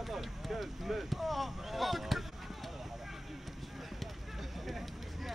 Come on, go, move.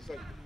be like.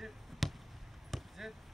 Z Z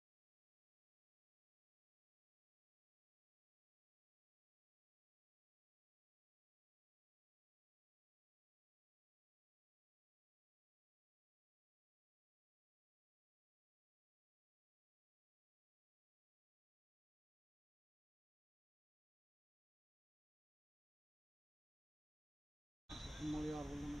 المليار ولا من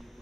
من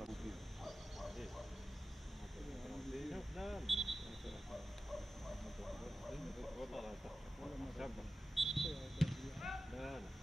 الإذاعة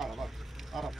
Arap. Arap.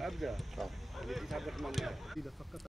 أبدأ عبد